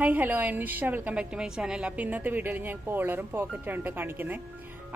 Hi hello Nisha welcome back to my channel അപ്പോൾ ഇന്നത്തെ വീഡിയോയിൽ ഞാൻ കോളറും പോക്കറ്റാണ് കാണിക്കുന്നത്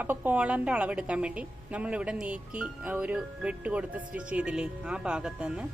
അപ്പോൾ കോളറിന്റെ അളവെടുക്കാൻ വേണ്ടി നമ്മളിവിടെ നീക്കി ഒരു വെട്ട് കൊടുത്ത് സ്റ്റിച്ച് ചെയ്തില്ലേ ആ ഭാഗത്ത് നിന്ന്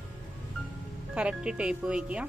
കറക്റ്റ് ടേപ്പ് വയ്ക്കുക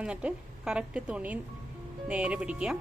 എന്നിട്ട് കറക്റ്റ് തുണി നേരെ പിടിക്കുക.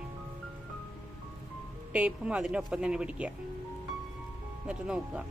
ടേപ്പും അതിന്റെ ഒപ്പം തന്നെ പിടിക്കുക. എന്നിട്ട് നോക്കുക.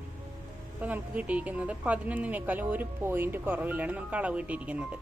അപ്പോൾ നമുക്ക് കിട്ടിയിരിക്കുന്നത് പതിനൊന്നിനേക്കാളും ഒരു പോയിന്റ് കുറവിലാണ് നമുക്ക് അളവ് കിട്ടിയിരിക്കുന്നത്.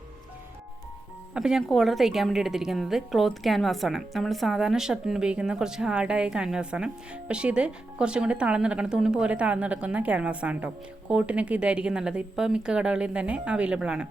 അപ്പോൾ ഞാൻ കോളർ തയ്ക്കാൻ വേണ്ടി എടുത്തിരിക്കുന്നത് ക്ലോത്ത് ക്യാൻവാസാണ് നമ്മൾ സാധാരണ ഷർട്ടിന് ഉപയോഗിക്കുന്ന കുറച്ച് ഹാർഡായ ക്യാൻവാസാണ് പക്ഷേ ഇത് കുറച്ചും കൂടി തളർന്ന് കിടക്കുന്ന തുണി പോലെ തളർന്ന് കിടക്കുന്ന ക്യാൻവാസാണ് കേട്ടോ കോട്ടിനൊക്കെ ഇതായിരിക്കും നല്ലത്. ഇപ്പോൾ മിക്ക കടകളിലും തന്നെ അവൈലബിൾ ആണ്.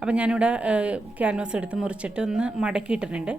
അപ്പോൾ ഞാനിവിടെ ക്യാൻവാസ് എടുത്ത് മുറിച്ചിട്ട് ഒന്ന് മടക്കിയിട്ടിട്ടുണ്ട്.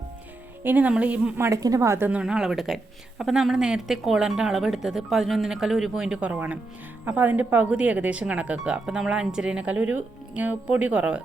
ഇനി നമ്മൾ ഈ മടക്കിന്റെ ഭാഗത്തു നിന്നാണ് അളവെടുക്കാൻ. അപ്പോൾ നമ്മൾ നേരത്തെ കോളറിന്റെ അളവെടുത്തത് പതിനൊന്നിനേക്കാളും ഒരു പോയിന്റ് കുറവാണ്. അപ്പോൾ അതിന്റെ പകുതി ഏകദേശം കണക്കാക്കുക. അപ്പോൾ നമ്മൾ അഞ്ചരേനേക്കാളും ഒരു പൊടി കുറവ്.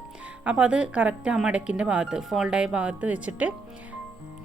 അപ്പോൾ അത് കറക്റ്റ് ആ മടക്കിന്റെ ഭാഗത്ത് ഫോൾഡായ ഭാഗത്ത് വെച്ചിട്ട്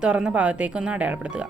തുറന്ന ഭാഗത്തേക്കൊന്ന് അടയാളപ്പെടുത്തുക.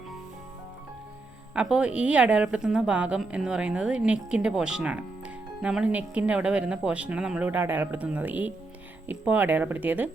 അപ്പോൾ ഈ അടയാളപ്പെടുത്തുന്ന ഭാഗം എന്ന് പറയുന്നത് നെക്കിന്റെ പോർഷനാണ് നമ്മൾ നെക്കിന്റെ അവിടെ വരുന്ന പോർഷനാണ് നമ്മളിവിടെ അടയാളപ്പെടുത്തുന്നത്. ഈ ഇപ്പോൾ അടയാളപ്പെടുത്തിയത്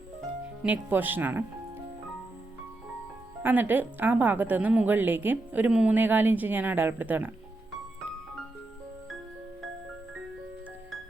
നെക്ക് പോർഷനാണ് എന്നിട്ട് ആ ഭാഗത്ത് നിന്ന് മുകളിലേക്ക് ഒരു മൂന്നേകാൽ ഇഞ്ച് ഞാൻ അടയാളപ്പെടുത്തുകയാണ്.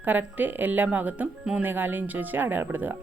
കറക്റ്റ് എല്ലാ ഭാഗത്തും മൂന്നേകാൽ ഇഞ്ച് വെച്ച് അടയാളപ്പെടുത്തുക.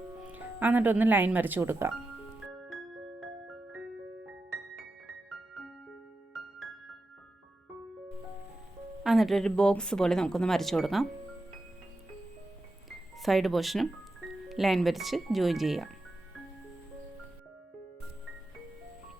എന്നിട്ടൊന്ന് ലൈൻ വരച്ചു കൊടുക്കുക. എന്നിട്ടൊരു ബോക്സ് പോലെ നമുക്കൊന്ന് വരച്ചു കൊടുക്കാം. സൈഡ് പോർഷനും ലൈൻ വരച്ച് ജോയിൻ ചെയ്യാം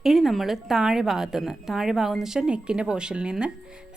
ഇനി നമ്മൾ താഴെ ഭാഗത്തു നിന്ന് താഴെ ഭാഗം എന്ന് വെച്ചാൽ നെക്കിന്റെ പോർഷനിൽ നിന്ന്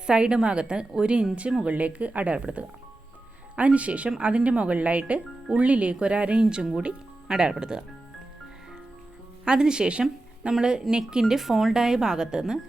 സൈഡ് ഭാഗത്ത് ഒരു ഇഞ്ച് മുകളിലേക്ക് അടയാളപ്പെടുത്തുക. അതിനുശേഷം അതിന്റെ മുകളിലായിട്ട് ഉള്ളിലേക്ക് ഒരു അര ഇഞ്ചും കൂടി അടയാളപ്പെടുത്തുക. അതിനുശേഷം നമ്മൾ നെക്കിന്റെ ഫോൾഡായ ഭാഗത്ത് നിന്ന്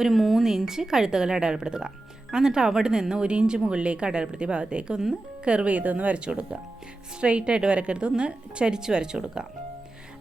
ഒരു മൂന്ന് ഇഞ്ച് കഴുത്തുകൾ അടയാളപ്പെടുത്തുക. എന്നിട്ട് അവിടെ നിന്ന് ഒരു ഇഞ്ച് മുകളിലേക്ക് അടയാളപ്പെടുത്തിയ ഭാഗത്തേക്ക് ഒന്ന് കെർവ് ചെയ്തൊന്ന് വരച്ചു കൊടുക്കുക. സ്ട്രെയിറ്റ് ആയിട്ട് വരക്കരുത് ഒന്ന് ചരിച്ച് വരച്ചു കൊടുക്കുക.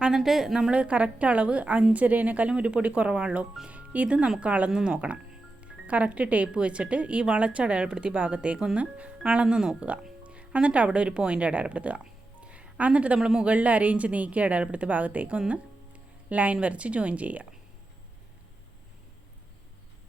എന്നിട്ട് നമ്മൾ കറക്റ്റ് അളവ് അഞ്ചരേനേക്കാളും ഒരു പൊടി കുറവാണല്ലോ. ഇത് നമുക്ക് അളന്ന് നോക്കണം. കറക്റ്റ് ടേപ്പ് വെച്ചിട്ട് ഈ വളച്ചടയാളപ്പെടുത്തിയ ഭാഗത്തേക്കൊന്ന് അളന്ന് നോക്കുക. എന്നിട്ട് അവിടെ ഒരു പോയിന്റ് അടയാളപ്പെടുത്തുക. എന്നിട്ട് നമ്മൾ മുകളിൽ അരയിഞ്ച് നീക്കി അടയാളപ്പെടുത്തിയ ഭാഗത്തേക്കൊന്ന് ലൈൻ വരച്ച് ജോയിൻ ചെയ്യുക.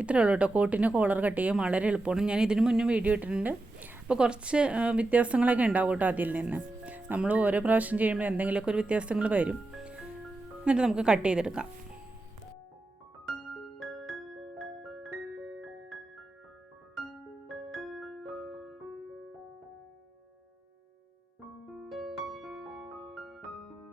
ഇത്രേ ഉള്ളൂ കേട്ടോ കോട്ടിന് കോളർ കട്ട് ചെയ്യാൻ വളരെ എളുപ്പമാണ്. ഞാൻ ഇതിനു മുന്നേ വീഡിയോ ഇട്ടിട്ടുണ്ട്. അപ്പോൾ കുറച്ച് വ്യത്യാസങ്ങളൊക്കെ ഉണ്ടാവും കേട്ടോ അതിൽ നിന്ന്. നമ്മൾ ഓരോ പ്രാവശ്യം ചെയ്യുമ്പോൾ എന്തെങ്കിലുമൊക്കെ ഒരു വ്യത്യാസങ്ങൾ വരും. എന്നിട്ട് നമുക്ക് കട്ട് ചെയ്തെടുക്കാം.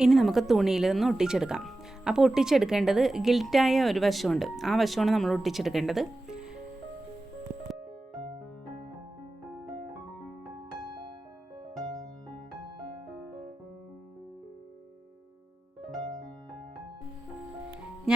ഇനി നമുക്ക് തുണിയിൽ നിന്ന് ഒട്ടിച്ചെടുക്കാം. അപ്പോൾ ഒട്ടിച്ചെടുക്കേണ്ടത് ഗിൽറ്റായ ഒരു വശമുണ്ട്. ആ വശമാണ് നമ്മൾ ഒട്ടിച്ചെടുക്കേണ്ടത്.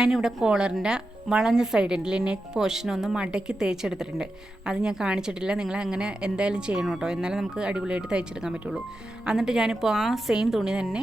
ഞാനിവിടെ കോളറിന്റെ വളഞ്ഞ സൈഡിന്റെ നെക്ക് പോർഷനൊന്ന് മടക്കി തേച്ചെടുത്തിട്ടുണ്ട്. അത് ഞാൻ കാണിച്ചിട്ടില്ല. നിങ്ങൾ അങ്ങനെ എന്തായാലും ചെയ്യണം കേട്ടോ. എന്നാലേ നമുക്ക് അടിപൊളിയായിട്ട് തയ്ച്ചെടുക്കാൻ പറ്റുള്ളൂ. എന്നിട്ട് ഞാനിപ്പോൾ ആ സെയിം തുണി തന്നെ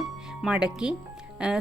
മടക്കി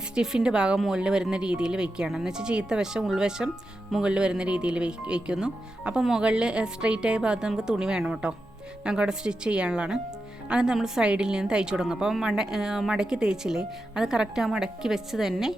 സ്റ്റിഫിന്റെ ഭാഗം മുകളിൽ വരുന്ന രീതിയിൽ വയ്ക്കുകയാണ് എന്ന് വെച്ചാൽ ചീത്ത വശം ഉൾവശം മുകളിൽ വരുന്ന രീതിയിൽ വയ്ക്കുന്നു അപ്പോൾ മുകളിൽ സ്ട്രെയിറ്റ് ആയ ഭാഗത്ത് നമുക്ക് തുണി വേണം കേട്ടോ. നമുക്ക് അവിടെ സ്റ്റിച്ച് ചെയ്യാനുള്ളതാണ്. അത് നമ്മൾ സൈഡിൽ നിന്ന് തയ്ച്ചു തുടങ്ങും. അപ്പോൾ മട മടക്കി തേച്ചില്ലേ അത് കറക്റ്റ് ആ മടക്കി വെച്ച് തന്നെ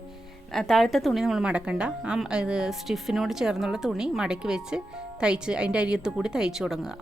താഴത്തെ തുണി നമ്മൾ മടക്കണ്ട. ആ ഇത് സ്റ്റിഫിനോട് ചേർന്നുള്ള തുണി മടക്കി വെച്ച് തയ്ച്ച് അതിന്റെ അരിയത്ത് കൂടി തയ്ച്ചു തുടങ്ങുക.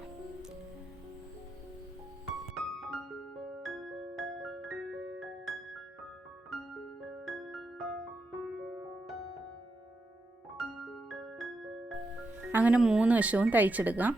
അങ്ങനെ മൂന്ന് വശവും തയ്ച്ചെടുക്കുക.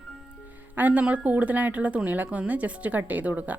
അതിന് നമ്മൾ കൂടുതലായിട്ടുള്ള തുണികളൊക്കെ ഒന്ന് ജസ്റ്റ് കട്ട് ചെയ്ത് കൊടുക്കുക.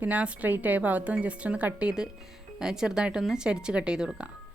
പിന്നെ ആ സ്ട്രെയിറ്റ് ആയ ഭാഗത്തൊന്ന് ജസ്റ്റ് ഒന്ന് കട്ട് ചെയ്ത് ചെറുതായിട്ടൊന്ന് ചരിച്ച് കട്ട് ചെയ്ത് കൊടുക്കുക.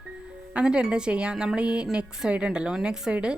എന്നിട്ട് എന്താ ചെയ്യുക നമ്മൾ ഈ നെക്ക് സൈഡ് ഉണ്ടല്ലോ. നെക്ക് സൈഡ്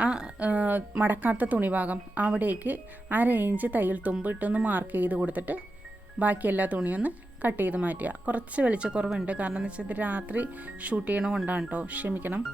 ആ മടക്കാത്ത തുണി ഭാഗം അവിടേക്ക് അര ഇഞ്ച് തയ്യൽ തുമ്പ് ഇട്ടൊന്ന് മാർക്ക് ചെയ്ത് കൊടുത്തിട്ട് ബാക്കി എല്ലാ തുണിയൊന്ന് കട്ട് ചെയ്ത് മാറ്റുക. കുറച്ച് വെളിച്ചക്കുറവുണ്ട്. കാരണം എന്ന് വെച്ചാൽ രാത്രി ഷൂട്ട് ചെയ്യണ കൊണ്ടാണ് കേട്ടോ ക്ഷമിക്കണം.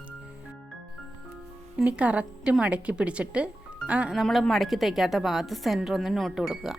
ഇനി കറക്റ്റ് മടക്കി പിടിച്ചിട്ട് ആ നമ്മൾ മടക്കി തയ്ക്കാത്ത ഭാഗത്ത് സെന്റർ ഒന്ന് നോട്ട് കൊടുക്കുക.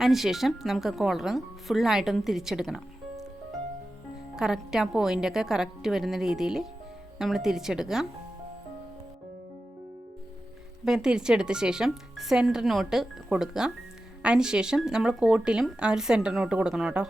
അതിനുശേഷം നമുക്ക് കോളർ ഫുള്ളായിട്ടൊന്ന് തിരിച്ചെടുക്കണം. കറക്റ്റ് ആ പോയിന്റൊക്കെ കറക്റ്റ് വരുന്ന രീതിയിൽ നമ്മൾ തിരിച്ചെടുക്കുക. അപ്പം തിരിച്ചെടുത്ത ശേഷം സെന്റർ നോട്ട് കൊടുക്കുക. അതിനുശേഷം നമ്മൾ കോട്ടിലും ആ ഒരു സെന്റർ നോട്ട് കൊടുക്കണം കേട്ടോ.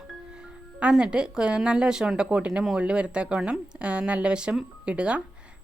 എന്നിട്ട് നല്ല വശം ഉണ്ടോ കോട്ടിന്റെ മുകളിൽ വരത്തക്കവണ്ണം നല്ല വശം ഇടുക.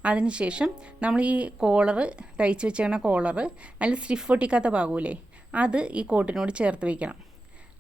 അതിനുശേഷം നമ്മൾ ഈ കോളറ് തയ്ച്ച് വെച്ചേക്കണ കോളറ് അതിൽ സ്റ്റിഫ് ഒട്ടിക്കാത്ത ഭാഗമില്ലേ അത് ഈ കോട്ടിനോട് ചേർത്ത് വയ്ക്കണം.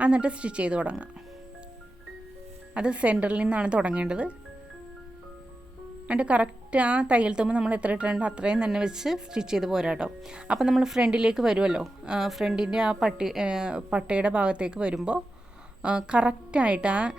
എന്നിട്ട് സ്റ്റിച്ച് ചെയ്ത് തുടങ്ങാം. അത് സെന്ററിൽ നിന്നാണ് തുടങ്ങേണ്ടത്. എന്നിട്ട് കറക്റ്റ് ആ തയ്യൽ തുമ്പ് നമ്മൾ എത്ര ഇട്ടിട്ടുണ്ടോ അത്രയും തന്നെ വെച്ച് സ്റ്റിച്ച് ചെയ്ത് പോരാട്ടോ. അപ്പോൾ നമ്മൾ ഫ്രണ്ടിലേക്ക് വരുമല്ലോ. ഫ്രണ്ടിന്റെ ആ പട്ടി പട്ടയുടെ ഭാഗത്തേക്ക് വരുമ്പോൾ കറക്റ്റായിട്ട് ആ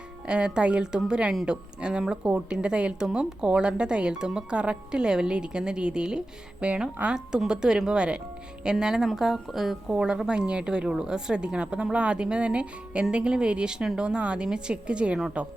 തയ്യൽ തുമ്പ് രണ്ടും. നമ്മൾ കോട്ടിന്റെ തയ്യൽ തുമ്പും കോളറിന്റെ തയ്യൽ തുമ്പും കറക്റ്റ് ലെവലിൽ ഇരിക്കുന്ന രീതിയിൽ വേണം ആ തുമ്പത്ത് വരുമ്പോൾ വരാൻ. എന്നാലേ നമുക്ക് ആ കോളർ ഭംഗിയായിട്ട് വരുള്ളൂ. അത് ശ്രദ്ധിക്കണം. അപ്പോൾ നമ്മൾ ആദ്യമേ തന്നെ എന്തെങ്കിലും വേരിയേഷൻ ഉണ്ടോ എന്ന് ആദ്യമേ ചെക്ക് ചെയ്യണം കേട്ടോ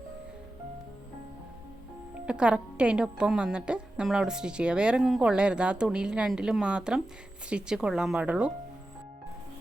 കറക്റ്റ് അതിന്റെ ഒപ്പം വന്നിട്ട് നമ്മൾ അവിടെ സ്റ്റിച്ച് ചെയ്യുക വേറെ എങ്ങും കൊള്ളരുത്. ആ തുണിയിൽ രണ്ടിലും മാത്രം സ്റ്റിച്ച് കൊള്ളാൻ പാടുള്ളൂ.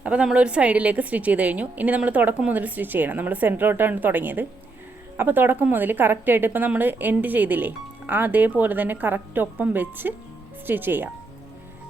അപ്പോൾ നമ്മളൊരു സൈഡിലേക്ക് സ്റ്റിച്ച് ചെയ്ത് കഴിഞ്ഞു. ഇനി നമ്മൾ തുടക്കം മുതൽ സ്റ്റിച്ച് ചെയ്യണം. നമ്മൾ സെന്ററോട്ടാണ് തുടങ്ങിയത്. അപ്പോൾ തുടക്കം മുതൽ കറക്റ്റായിട്ട് ഇപ്പോൾ നമ്മൾ എൻഡ് ചെയ്തില്ലേ ആ അതേപോലെ തന്നെ കറക്റ്റ് ഒപ്പം വെച്ച് സ്റ്റിച്ച് ചെയ്യാം.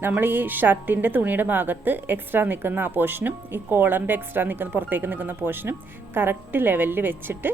നമ്മൾ ഈ ഷർട്ടിന്റെ തുണിയുടെ ഭാഗത്ത് എക്സ്ട്രാ നിൽക്കുന്ന ആ പോർഷനും ഈ കോളറിന്റെ എക്സ്ട്രാ നിൽക്കുന്ന പുറത്തേക്ക് നിൽക്കുന്ന പോർഷനും കറക്റ്റ് ലെവലിൽ വെച്ചിട്ട്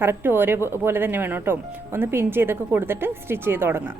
കറക്റ്റ് ഒരേ പോലെ തന്നെ വേണം കേട്ടോ. ഒന്ന് പിൻ ചെയ്തൊക്കെ കൊടുത്തിട്ട് സ്റ്റിച്ച് ചെയ്ത് തുടങ്ങാം.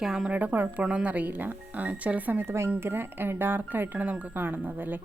ക്യാമറയുടെ കുഴപ്പമാണോ എന്നറിയില്ല ചില സമയത്ത് ഭയങ്കര ഡാർക്കായിട്ടാണ് നമുക്ക് കാണുന്നത് അല്ലേ?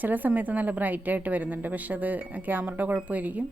ചില സമയത്ത് നല്ല ബ്രൈറ്റ് ആയിട്ട് വരുന്നുണ്ട്. പക്ഷെ അത് ക്യാമറയുടെ കുഴപ്പമായിരിക്കും.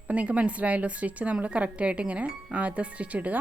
അപ്പോൾ നിങ്ങൾക്ക് മനസ്സിലായല്ലോ സ്റ്റിച്ച് നമ്മൾ കറക്റ്റായിട്ട് ഇങ്ങനെ ആദ്യത്തെ സ്റ്റിച്ച് ഇടുക.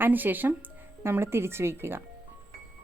അതിനുശേഷം നമ്മൾ തിരിച്ച് വയ്ക്കുക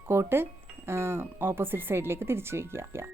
കോട്ട് ഓപ്പോസിറ്റ് സൈഡിലേക്ക് തിരിച്ച് വയ്ക്കുക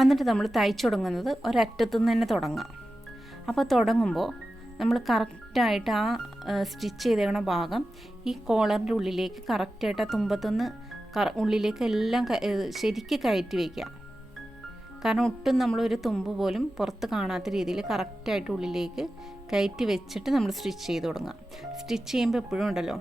എന്നിട്ട് നമ്മൾ തയ്ച്ചു തുടങ്ങുന്നത് ഒരറ്റത്തു നിന്ന് തന്നെ തുടങ്ങാം. അപ്പോൾ തുടങ്ങുമ്പോൾ നമ്മൾ കറക്റ്റായിട്ട് ആ സ്റ്റിച്ച് ചെയ്തേക്കണ ഭാഗം ഈ കോളറിന്റെ ഉള്ളിലേക്ക് കറക്റ്റായിട്ട് ആ തുമ്പത്തൊന്ന് കറ ഉള്ളിലേക്ക് എല്ലാം ശരിക്ക് കയറ്റി വയ്ക്കുക. കാരണം ഒട്ടും നമ്മളൊരു തുമ്പ് പോലും പുറത്ത് കാണാത്ത രീതിയിൽ കറക്റ്റായിട്ട് ഉള്ളിലേക്ക് കയറ്റി വെച്ചിട്ട് നമ്മൾ സ്റ്റിച്ച് ചെയ്ത് തുടങ്ങാം സ്റ്റിച്ച് ചെയ്യുമ്പോൾ എപ്പോഴും ഉണ്ടല്ലോ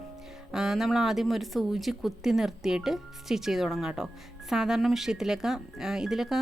നമ്മൾ ആദ്യം ഒരു സൂചി കുത്തി നിർത്തിയിട്ട് സ്റ്റിച്ച് ചെയ്ത് തുടങ്ങാം കേട്ടോ. സാധാരണ മിഷ്യത്തിലൊക്കെ ഇതിലൊക്കെ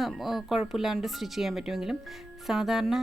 കുഴപ്പമില്ലാണ്ട് സ്റ്റിച്ച് ചെയ്യാൻ പറ്റുമെങ്കിലും സാധാരണ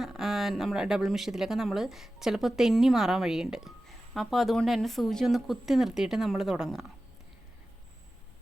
നമ്മൾ ഡബിൾ മിഷ്യത്തിലൊക്കെ നമ്മൾ ചിലപ്പോൾ തെന്നി മാറാൻ വഴിയുണ്ട്. അപ്പോൾ അതുകൊണ്ട് തന്നെ സൂചി ഒന്ന് കുത്തി നിർത്തിയിട്ട് നമ്മൾ തുടങ്ങാം.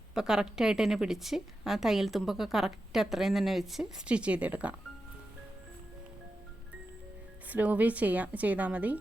ഇപ്പോൾ കറക്റ്റായിട്ട് തന്നെ പിടിച്ച് ആ തയ്യൽ തുമ്പൊക്കെ കറക്റ്റ് അത്രയും തന്നെ വെച്ച് സ്റ്റിച്ച് ചെയ്തെടുക്കാം. സ്ലോവേ ചെയ്യാം ചെയ്താൽ മതി.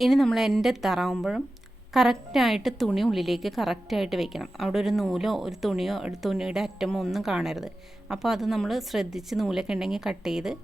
ഇനി നമ്മൾ എന്റെ എത്താറാവുമ്പോഴും കറക്റ്റായിട്ട് തുണി ഉള്ളിലേക്ക് കറക്റ്റായിട്ട് വെക്കണം. അവിടെ ഒരു നൂലോ ഒരു തുണിയോ ഒരു തുണിയുടെ അറ്റമോ ഒന്നും കാണരുത്. അപ്പോൾ അത് നമ്മൾ ശ്രദ്ധിച്ച് നൂലൊക്കെ ഉണ്ടെങ്കിൽ കട്ട് ചെയ്ത്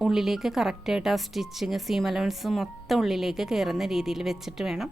ഉള്ളിലേക്ക് കറക്റ്റായിട്ട് ആ സ്റ്റിച്ചിങ് സീം അലവൻസ് മൊത്തം ഉള്ളിലേക്ക് കയറുന്ന രീതിയിൽ വെച്ചിട്ട് വേണം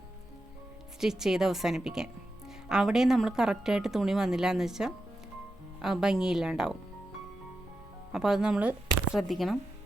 സ്റ്റിച്ച് ചെയ്ത് അവസാനിപ്പിക്കാൻ. അവിടെ നമ്മൾ കറക്റ്റായിട്ട് തുണി വന്നില്ല എന്ന് വെച്ചാൽ ഭംഗിയില്ലാണ്ടാവും. അപ്പോൾ അത് നമ്മൾ ശ്രദ്ധിക്കണം.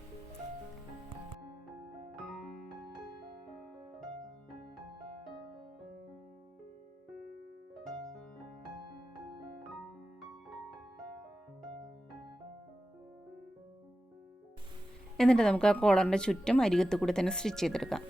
എന്നിട്ട് നമുക്ക് ആ കോളറിന്റെ ചുറ്റും അരികത്ത് കൂടി തന്നെ സ്റ്റിച്ച് ചെയ്തെടുക്കാം.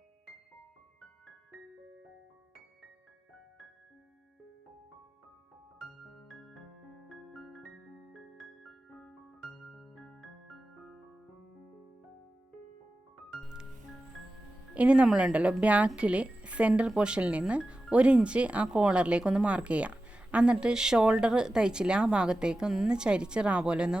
ഇനി നമ്മളുണ്ടല്ലോ ബാക്കിൽ സെന്റർ പോർഷനിൽ നിന്ന് ഒരു ഇഞ്ച് ആ കോളറിലേക്ക് ഒന്ന് മാർക്ക് ചെയ്യാം. എന്നിട്ട് ഷോൾഡർ തയ്ച്ചില്ല ആ ഭാഗത്തേക്ക് ഒന്ന് ചരിച്ച് റാ പോലെ ഒന്ന്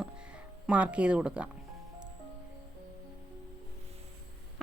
മാർക്ക് ചെയ്ത് കൊടുക്കുക.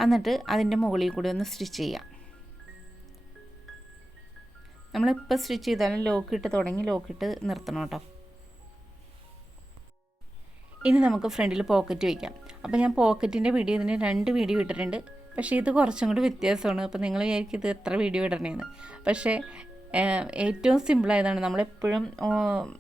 എന്നിട്ട് അതിന്റെ മുകളിൽ കൂടി ഒന്ന് സ്റ്റിച്ച് ചെയ്യാം. നമ്മളിപ്പോൾ സ്റ്റിച്ച് ചെയ്താലും ലോക്കിട്ട് തുടങ്ങി ലോക്കിട്ട് നിർത്തണം കേട്ടോ. ഇനി നമുക്ക് ഫ്രണ്ടിൽ പോക്കറ്റ് വയ്ക്കാം. അപ്പോൾ ഞാൻ പോക്കറ്റിന്റെ വീഡിയോ ഇതിന് രണ്ട് വീഡിയോ ഇട്ടിട്ടുണ്ട്. പക്ഷേ ഇത് കുറച്ചും കൂടി വ്യത്യാസമാണ്. അപ്പോൾ നിങ്ങൾ വിചാരിക്കും ഇത് എത്ര വീഡിയോ ഇടണേന്ന്. പക്ഷേ ഏറ്റവും സിമ്പിളായതാണ് നമ്മളെപ്പോഴും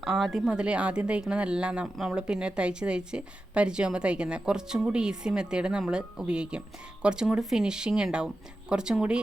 ആദ്യം മുതൽ ആദ്യം തയ്ക്കണതല്ല നമ്മൾ പിന്നെ തയ്ച്ച് തയ്ച്ച് പരിചയമാകുമ്പോൾ തയ്ക്കുന്നത്. കുറച്ചും കൂടി ഈസി മെത്തേഡ് നമ്മൾ ഉപയോഗിക്കും. കുറച്ചും കൂടി ഫിനിഷിങ് ഉണ്ടാവും. കുറച്ചും കൂടി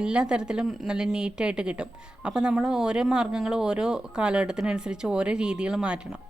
എല്ലാ തരത്തിലും നല്ല നീറ്റായിട്ട് കിട്ടും. അപ്പോൾ നമ്മൾ ഓരോ മാർഗങ്ങൾ ഓരോ കാലഘട്ടത്തിനനുസരിച്ച് ഓരോ രീതികൾ മാറ്റണം.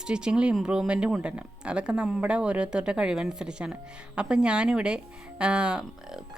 സ്റ്റിച്ചിങ്ങിൽ ഇമ്പ്രൂവ്മെന്റ് കൊണ്ടുവരണം അതൊക്കെ നമ്മുടെ ഓരോരുത്തരുടെ കഴിവനുസരിച്ചാണ്. അപ്പം ഞാനിവിടെ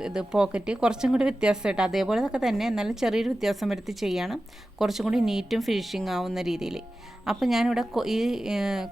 ഇത് പോക്കറ്റ് കുറച്ചും കൂടി വ്യത്യാസമായിട്ട് അതേപോലെ ഒക്കെ തന്നെ എന്നാലും ചെറിയൊരു വ്യത്യാസം വരുത്തി ചെയ്യാണ്. കുറച്ചും കൂടി നീറ്റും ഫിനിഷിങ് ആവുന്ന രീതിയിൽ. അപ്പം ഞാനിവിടെ ഈ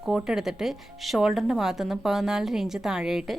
കോട്ട് എടുത്തിട്ട് ഷോൾഡറിന്റെ ഭാഗത്തുനിന്ന് പതിനാലര ഇഞ്ച് താഴെയായിട്ട്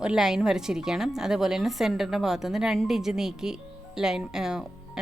ഒരു ലൈൻ വരച്ചിരിക്കുകയാണ്. അതേപോലെ തന്നെ സെന്ററിന്റെ ഭാഗത്തുനിന്ന് രണ്ട് ഇഞ്ച് നീക്കി ലൈൻ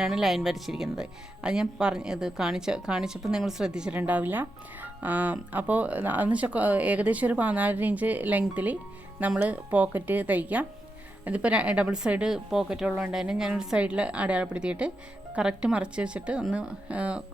ആണ് ലൈൻ വരച്ചിരിക്കുന്നത്. അത് ഞാൻ പറഞ്ഞ ഇത് കാണിച്ച കാണിച്ചപ്പോൾ നിങ്ങൾ ശ്രദ്ധിച്ചിട്ടുണ്ടാവില്ല. അപ്പോൾ അതെന്ന് വെച്ചാൽ ഏകദേശം ഒരു പതിനാലര ഇഞ്ച് ലെങ്ത്തിൽ നമ്മൾ പോക്കറ്റ് തയ്ക്കാം. അതിപ്പോൾ ഡബിൾ സൈഡ് പോക്കറ്റ് ഉള്ളതുകൊണ്ട് തന്നെ ഞാനൊരു സൈഡിൽ അടയാളപ്പെടുത്തിയിട്ട് കറക്റ്റ് മറച്ച് വെച്ചിട്ട് ഒന്ന്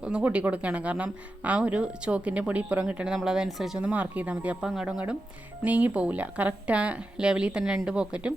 ഒന്ന് കൂട്ടി കൊടുക്കുകയാണ് കാരണം ആ ഒരു ചോക്കിന്റെ പൊടി ഇപ്പുറം കിട്ടണമെങ്കിൽ നമ്മൾ അതനുസരിച്ച് ഒന്ന് മാർക്ക് ചെയ്താൽ മതി. അപ്പോൾ അങ്ങോട്ടും അങ്ങോട്ടും നീങ്ങി പോവില്ല കറക്റ്റ് ആ ലെവലിൽ തന്നെ രണ്ട് പോക്കറ്റും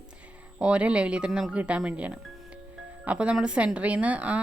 ഓരോ ലെവലിൽ തന്നെ നമുക്ക് കിട്ടാൻ വേണ്ടിയാണ്. അപ്പോൾ നമ്മൾ സെന്ററിൽ നിന്ന് ആ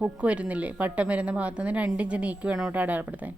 ഹുക്ക് വരുന്നില്ലേ? പട്ടം വരുന്ന ഭാഗത്ത് നിന്ന് രണ്ട് ഇഞ്ച് നീക്കി വേണം കേട്ടോ അടയാളപ്പെടുത്താൻ.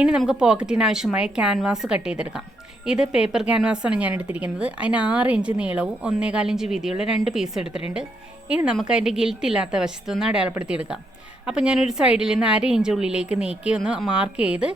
ഇനി നമുക്ക് പോക്കറ്റിന് ആവശ്യമായ ക്യാൻവാസ് കട്ട് ചെയ്തെടുക്കാം. ഇത് പേപ്പർ ക്യാൻവാസാണ് ഞാൻ എടുത്തിരിക്കുന്നത്. അതിന് ആറ് ഇഞ്ച് നീളവും ഒന്നേകാൽ ഇഞ്ച് വീതിയുള്ള രണ്ട് പീസ് എടുത്തിട്ടുണ്ട്. ഇനി നമുക്ക് അതിന്റെ ഗിൽറ്റ് ഇല്ലാത്ത വശത്തുനിന്ന് അടയാളപ്പെടുത്തിയെടുക്കാം. അപ്പോൾ ഞാനൊരു സൈഡിൽ നിന്ന് അര ഇഞ്ച് ഉള്ളിലേക്ക് നീക്കി ഒന്ന് മാർക്ക് ചെയ്ത്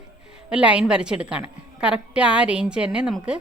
ഒരു ലൈൻ വരച്ചെടുക്കുകയാണ് കറക്റ്റ് ആ റേഞ്ച് തന്നെ നമുക്ക്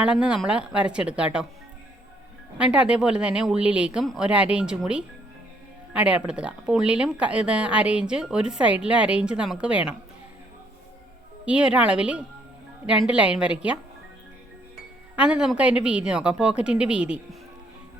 അളന്ന് നമ്മൾ വരച്ചെടുക്കാം കേട്ടോ. എന്നിട്ട് അതേപോലെ തന്നെ ഉള്ളിലേക്കും ഒരു അര ഇഞ്ചും കൂടി അടയാളപ്പെടുത്തുക. അപ്പോൾ ഉള്ളിലും ഇത് അര ഇഞ്ച് ഒരു സൈഡിലും അര ഇഞ്ച് നമുക്ക് വേണം. ഈ ഒരളവിൽ രണ്ട് ലൈൻ വരയ്ക്കുക. എന്നിട്ട് നമുക്ക് അതിന്റെ വീതി നോക്കാം. പോക്കറ്റിന്റെ വീതി.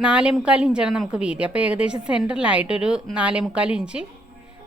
നാലേ മുക്കാൽ ഇഞ്ചാണ് നമുക്ക് വീതി. അപ്പോൾ ഏകദേശം സെന്ററിലായിട്ടൊരു നാലേ മുക്കാൽ ഇഞ്ച്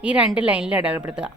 ഈ രണ്ട് ലൈനിൽ അടയാളപ്പെടുത്തുക.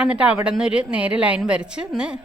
എന്നിട്ട് അവിടെ നിന്ന് ഒരു നേരെ ലൈൻ വരച്ച് ഒന്ന്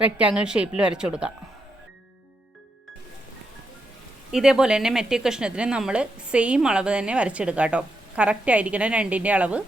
റെക്റ്റാങ്കിൾ ഷേപ്പിൽ വരച്ചു കൊടുക്കുക. ഇതേപോലെ തന്നെ മറ്റേ കഷ്ണത്തിന് നമ്മൾ സെയിം അളവ് തന്നെ വരച്ചെടുക്കുക കേട്ടോ. കറക്റ്റ് ആയിരിക്കണം രണ്ടിന്റെ അളവ്.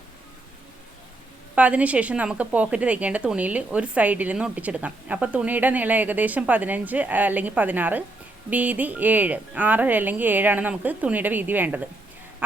അപ്പോൾ അതിനുശേഷം നമുക്ക് പോക്കറ്റ് തയ്ക്കേണ്ട തുണിയിൽ ഒരു സൈഡിൽ നിന്ന് ഒട്ടിച്ചെടുക്കാം. അപ്പോൾ തുണിയുടെ നീളം ഏകദേശം പതിനഞ്ച് അല്ലെങ്കിൽ പതിനാറ് വീതി ഏഴ്. ആറ് അല്ലെങ്കിൽ ഏഴാണ് നമുക്ക് തുണിയുടെ വീതി വേണ്ടത്.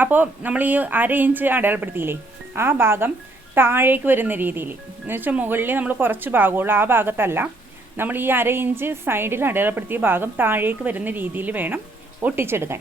അപ്പോൾ നമ്മൾ ഈ അര ഇഞ്ച് അടയാളപ്പെടുത്തിയില്ലേ? ആ ഭാഗം താഴേക്ക് വരുന്ന രീതിയിൽ. എന്ന് വെച്ചാൽ മുകളിൽ നമ്മൾ കുറച്ച് ഭാഗമുള്ളൂ. ആ ഭാഗത്തല്ല. നമ്മൾ ഈ അര ഇഞ്ച് സൈഡിൽ അടയാളപ്പെടുത്തിയ ഭാഗം താഴേക്ക് വരുന്ന രീതിയിൽ വേണം ഒട്ടിച്ചെടുക്കാൻ.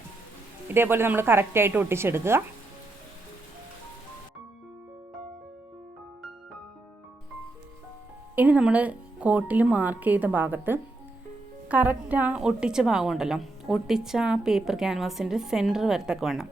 ഇതേപോലെ നമ്മൾ കറക്റ്റായിട്ട് ഒട്ടിച്ചെടുക്കുക. ഇനി നമ്മൾ കോട്ടിൽ മാർക്ക് ചെയ്ത ഭാഗത്ത് കറക്റ്റ് ആ ഒട്ടിച്ച ഭാഗമുണ്ടല്ലോ ഒട്ടിച്ച ആ പേപ്പർ ക്യാൻവാസിന്റെ സെന്റർ വരത്തൊക്കെ വേണം.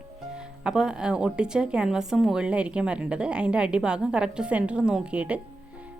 അപ്പോൾ ഒട്ടിച്ച ക്യാൻവാസ് മുകളിലായിരിക്കും വരേണ്ടത്. അതിന്റെ അടിഭാഗം കറക്റ്റ് സെന്റർ നോക്കിയിട്ട്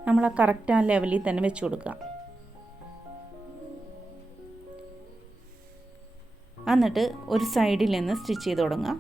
നമ്മൾ ആ കറക്റ്റ് ആ ലെവലിൽ തന്നെ വെച്ച് കൊടുക്കുക. എന്നിട്ട് ഒരു സൈഡിൽ നിന്ന് സ്റ്റിച്ച് ചെയ്ത് തുടങ്ങുക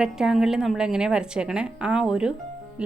റെക്റ്റാങ്കിളിൽ നമ്മൾ എങ്ങനെ വരച്ചേക്കണേ ആ ഒരു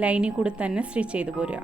ലൈനിൽ കൂടി തന്നെ സ്റ്റിച്ച് ചെയ്ത് പോരുക.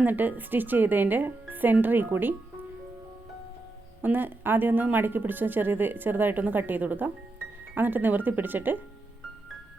എന്നിട്ട് സ്റ്റിച്ച് ചെയ്തതിന്റെ സെന്ററിൽ കൂടി ഒന്ന് ആദ്യം ഒന്ന് മടക്കി പിടിച്ച് ചെറിയത് ചെറുതായിട്ടൊന്ന് കട്ട് ചെയ്ത് കൊടുക്കാം. എന്നിട്ട് നിവർത്തി പിടിച്ചിട്ട്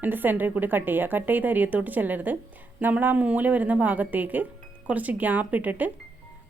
എന്റെ സെന്ററിൽ കൂടി കട്ട് ചെയ്യുക. കട്ട് ചെയ്ത് അരിയത്തോട്ട് ചെല്ലരുത്. നമ്മൾ ആ മൂല വരുന്ന ഭാഗത്തേക്ക് കുറച്ച് ഗ്യാപ്പ് ഇട്ടിട്ട്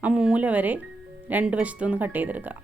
ആ മൂല വരെ രണ്ട് വശത്തുനിന്ന് കട്ട് ചെയ്തെടുക്കുക.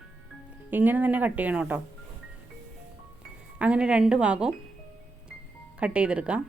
ഇങ്ങനെ തന്നെ കട്ട് ചെയ്യണം കേട്ടോ. അങ്ങനെ രണ്ട് ഭാഗവും കട്ട് ചെയ്തെടുക്കാം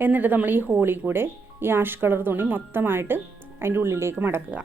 എന്നിട്ട് നമ്മൾ ഈ ഹോളിൽ കൂടെ ഈ ആഷ് കളർ തുണി മൊത്തമായിട്ട് അതിന്റെ ഉള്ളിലേക്ക് മടക്കുക.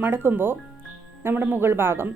മടക്കുമ്പോൾ നമ്മുടെ മുകൾ ഭാഗം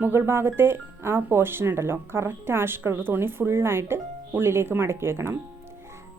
മുകൾ ഭാഗത്തെ ആ പോർഷൻ ഉണ്ടല്ലോ കറക്റ്റ് ആഷ് കളർ തുണി ഫുള്ളായിട്ട് ഉള്ളിലേക്ക് മടക്കി വെക്കണം.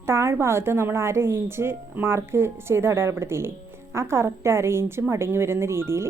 താഴ്ഭാഗത്ത് നമ്മൾ അര ഇഞ്ച് മാർക്ക് ചെയ്ത് അടയാളപ്പെടുത്തിയില്ലേ ആ കറക്റ്റ് അര ഇഞ്ച് മടങ്ങി വരുന്ന രീതിയിൽ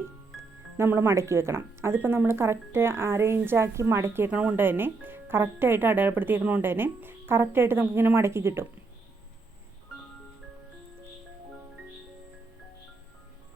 നമ്മൾ മടക്കി വെക്കണം. അതിപ്പോൾ നമ്മൾ കറക്റ്റ് അറേഞ്ചാക്കി മടക്കി വെക്കണം കൊണ്ട് തന്നെ കറക്റ്റായിട്ട് അടയാളപ്പെടുത്തി വെക്കണം കൊണ്ട് തന്നെ കറക്റ്റായിട്ട് നമുക്കിങ്ങനെ മടക്കി കിട്ടും.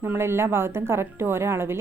നമ്മളെല്ലാ ഭാഗത്തും കറക്റ്റ് ഓരോ അളവിൽ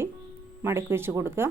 മടക്കി വെച്ച് കൊടുക്കുക.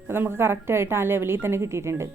അപ്പോൾ നമുക്ക് കറക്റ്റായിട്ട് ആ ലെവലിൽ തന്നെ കിട്ടിയിട്ടുണ്ട്.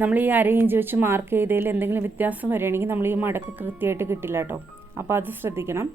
നമ്മൾ ഈ അര ഇഞ്ച് വെച്ച് മാർക്ക് ചെയ്തതിൽ എന്തെങ്കിലും വ്യത്യാസം വരികയാണെങ്കിൽ നമ്മൾ ഈ മടക്ക് കൃത്യമായിട്ട് കിട്ടില്ല കേട്ടോ. അപ്പോൾ അത് ശ്രദ്ധിക്കണം.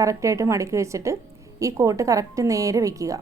കറക്റ്റായിട്ട് മടക്കി വെച്ചിട്ട് ഈ കോട്ട് കറക്റ്റ് നേരെ വയ്ക്കുക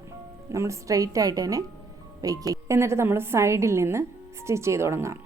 നമ്മൾ സ്ട്രെയിറ്റ് ആയിട്ട് തന്നെ വയ്ക്കുക എന്നിട്ട് നമ്മൾ സൈഡിൽ നിന്ന് സ്റ്റിച്ച് ചെയ്ത് തുടങ്ങാം.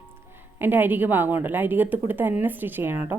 അതിന്റെ അരികെ ഭാഗം ഉണ്ടല്ലോ അരികത്ത് കൂടി തന്നെ സ്റ്റിച്ച് ചെയ്യണം കേട്ടോ.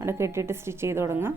അവിടെ കെട്ടിയിട്ട് സ്റ്റിച്ച് ചെയ്ത് തുടങ്ങാം.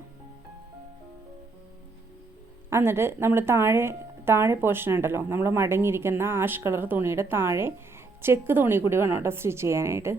എന്നിട്ട് നമ്മൾ താഴെ താഴെ പോർഷൻ ഉണ്ടല്ലോ നമ്മൾ മടങ്ങിയിരിക്കുന്ന ആഷ് കളർ തുണിയുടെ താഴെ ചെക്ക് തുണി കൂടി വേണം കേട്ടോ സ്റ്റിച്ച് ചെയ്യാനായിട്ട്.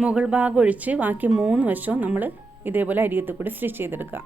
മുകൾ ഭാഗം ഒഴിച്ച് ബാക്കി മൂന്ന് വശവും നമ്മൾ ഇതേപോലെ അരിയത്ത് കൂടി സ്റ്റിച്ച് ചെയ്തെടുക്കുക.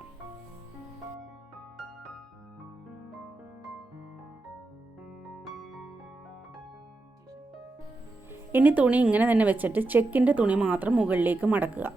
ഇനി തുണി ഇങ്ങനെ തന്നെ വെച്ചിട്ട് ചെക്കിന്റെ തുണി മാത്രം മുകളിലേക്ക് മടക്കുക.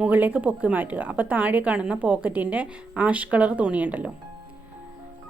മുകളിലേക്ക് പൊക്കി മാറ്റുക. അപ്പോൾ താഴെ കാണുന്ന പോക്കറ്റിന്റെ ആഷ് കളർ തുണിയുണ്ടല്ലോ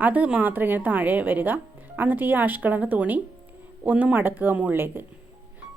അത് മാത്രം ഇങ്ങനെ താഴെ വരിക. എന്നിട്ട് ഈ ആഷ് കളർ തുണി ഒന്ന് മടക്കുക മുകളിലേക്ക്.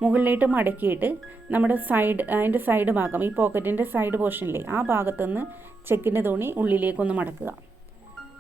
മുകളിലേക്ക് മടക്കിയിട്ട് നമ്മുടെ സൈഡ് അതിന്റെ സൈഡ് ഭാഗം ഈ പോക്കറ്റിന്റെ സൈഡ് പോർഷനിലെ ആ ഭാഗത്തുനിന്ന് ചെക്കിന്റെ തുണി ഉള്ളിലേക്കൊന്ന് മടക്കുക.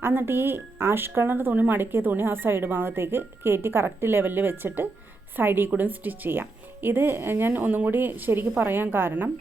എന്നിട്ട് ഈ ആഷ് കളർ തുണി മടക്കിയ തുണി ആ സൈഡ് ഭാഗത്തേക്ക് കയറ്റി കറക്റ്റ് ലെവലിൽ വെച്ചിട്ട് സൈഡിൽ കൂടെ സ്റ്റിച്ച് ചെയ്യാം. ഇത് ഞാൻ ഒന്നും കൂടി ശരിക്കും പറയാൻ കാരണം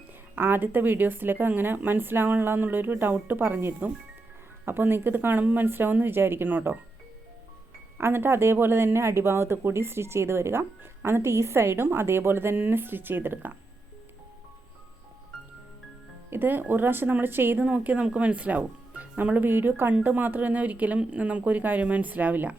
ആദ്യത്തെ വീഡിയോസിലൊക്കെ അങ്ങനെ മനസ്സിലാവണില്ല എന്നുള്ളൊരു ഡൗട്ട് പറഞ്ഞിരുന്നു. അപ്പോൾ നിങ്ങൾക്ക് ഇത് കാണുമ്പോൾ മനസ്സിലാവുമെന്ന് വിചാരിക്കണം കേട്ടോ. എന്നിട്ട് അതേപോലെ തന്നെ അടിഭാഗത്ത് കൂടി സ്റ്റിച്ച് ചെയ്ത് വരിക. എന്നിട്ട് ഈ സൈഡും അതേപോലെ തന്നെ സ്റ്റിച്ച് ചെയ്തെടുക്കാം ഇത് ഒരു പ്രാവശ്യം നമ്മൾ ചെയ്ത് നോക്കിയാൽ നമുക്ക് മനസ്സിലാവും. നമ്മൾ വീഡിയോ കണ്ട് മാത്രം തന്നെ ഒരിക്കലും നമുക്കൊരു കാര്യം മനസ്സിലാവില്ല.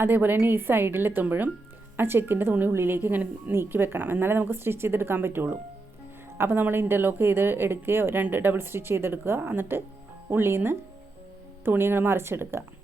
അതേപോലെ തന്നെ ഈ സൈഡിൽ എത്തുമ്പോഴും ആ ചെക്കിന്റെ തുണി ഉള്ളിലേക്ക് ഇങ്ങനെ നീക്കി വെക്കണം. എന്നാലേ നമുക്ക് സ്റ്റിച്ച് ചെയ്തെടുക്കാൻ പറ്റുള്ളൂ. അപ്പോൾ നമ്മൾ ഇന്റർലോക്ക് ചെയ്ത് എടുക്കുകയോ രണ്ട് ഡബിൾ സ്റ്റിച്ച് ചെയ്തെടുക്കുക. എന്നിട്ട് ഉള്ളിൽ നിന്ന് തുണി ഇങ്ങനെ മറിച്ചെടുക്കുക.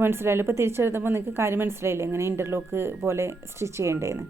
അപ്പോൾ മനസ്സിലായില്ല? ഇപ്പോൾ തിരിച്ചെഴുതുമ്പോൾ നിങ്ങൾക്ക് കാര്യം മനസ്സിലായില്ല? എങ്ങനെ ഇന്റർലോക്ക് പോലെ സ്റ്റിച്ച് ചെയ്യേണ്ടതെന്ന്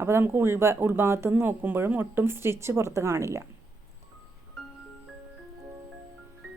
അപ്പോൾ നമുക്ക് ഉൾഭാ ഉൾഭാഗത്തു നിന്ന് നോക്കുമ്പോഴും ഒട്ടും സ്റ്റിച്ച് പുറത്ത് കാണില്ല.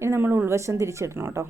ഇനി നമ്മൾ ഉൾവശം തിരിച്ചിടണം കേട്ടോ.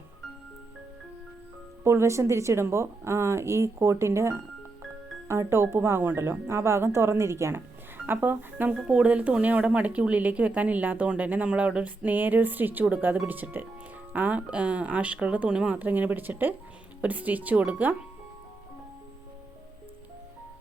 അപ്പോൾ ഉൾവശം തിരിച്ചിടുമ്പോൾ ഈ കോട്ടിന്റെ ടോപ്പ് ഭാഗം ഉണ്ടല്ലോ ആ ഭാഗം തുറന്നിരിക്കുകയാണ്. അപ്പോൾ നമുക്ക് കൂടുതൽ തുണി അവിടെ മടക്കി ഉള്ളിലേക്ക് വെക്കാൻ ഇല്ലാത്തതുകൊണ്ട് തന്നെ നമ്മൾ അവിടെ ഒരു നേരെ ഒരു സ്റ്റിച്ച് കൊടുക്കുക അത് പിടിച്ചിട്ട്. ആ ആഷ് കളർ തുണി മാത്രം ഇങ്ങനെ പിടിച്ചിട്ട് ഒരു സ്റ്റിച്ച് കൊടുക്കുക.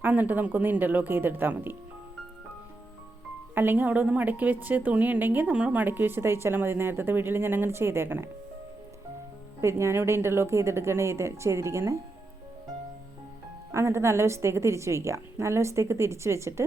എന്നിട്ട് നമുക്കൊന്ന് ഇന്റർലോക്ക് ചെയ്തെടുത്താൽ മതി. അല്ലെങ്കിൽ അവിടെ ഒന്ന് മടക്കി വെച്ച് തുണി ഉണ്ടെങ്കിൽ നമ്മൾ മടക്കി വെച്ച് തയ്ച്ചാലും മതി. നേരത്തെ വീട്ടിൽ ഞാൻ അങ്ങനെ ചെയ്തേക്കണേ ഞാനിവിടെ ഇന്റർലോക്ക് ചെയ്തെടുക്കുകയാണ് ചെയ്ത് ചെയ്തിരിക്കുന്നത് എന്നിട്ട് നല്ല വശത്തേക്ക് തിരിച്ച് വയ്ക്കുക. നല്ല വശത്തേക്ക് തിരിച്ച് വെച്ചിട്ട്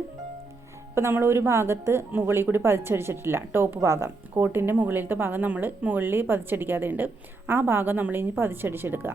ഇപ്പോൾ നമ്മൾ ഒരു ഭാഗത്ത് മുകളിൽ കൂടി പതിച്ചടിച്ചിട്ടില്ല. ടോപ്പ് ഭാഗം. കോട്ടിന്റെ മുകളിലത്തെ ഭാഗം നമ്മൾ മുകളിൽ പതിച്ചടിക്കാതെ ഉണ്ട് ആ ഭാഗം നമ്മൾ ഇനി പതിച്ചടിച്ചെടുക്കുക.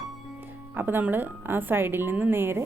അപ്പോൾ നമ്മൾ ആ സൈഡിൽ നിന്ന് നേരെ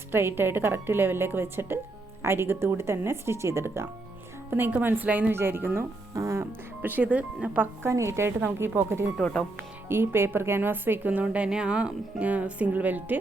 സ്ട്രെയിറ്റ് ആയിട്ട് കറക്റ്റ് ലെവലിലേക്ക് വെച്ചിട്ട് അരികത്തുകൂടി തന്നെ സ്റ്റിച്ച് ചെയ്തെടുക്കുക. അപ്പോൾ നിങ്ങൾക്ക് മനസ്സിലായി എന്ന് വിചാരിക്കുന്നു. പക്ഷേ ഇത് പക്ക നീറ്റായിട്ട് നമുക്ക് ഈ പോക്കറ്റ് കിട്ടും കേട്ടോ. ഈ പേപ്പർ ക്യാൻവാസ് വയ്ക്കുന്നതുകൊണ്ട് തന്നെ ആ സിംഗിൾ വെൽറ്റ്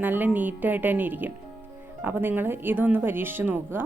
നല്ല നീറ്റായിട്ട് തന്നെ ഇരിക്കും. അപ്പോൾ നിങ്ങൾ ഇതൊന്ന് പരീക്ഷിച്ച് നോക്കുക.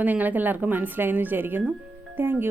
അപ്പോൾ നിങ്ങൾക്ക് എല്ലാവർക്കും മനസ്സിലായെന്ന് വിചാരിക്കുന്നു. താങ്ക്